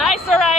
Nice around.